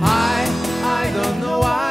I, I don't know why.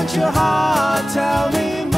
Want your heart tell me more?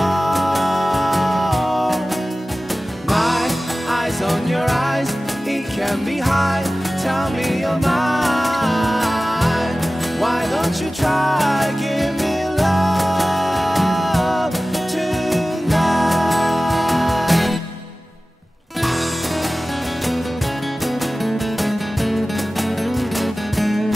My eyes on your eyes, it can be high. Tell me your mind.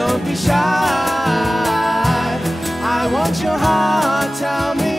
don't be shy. I want your heart, tell me.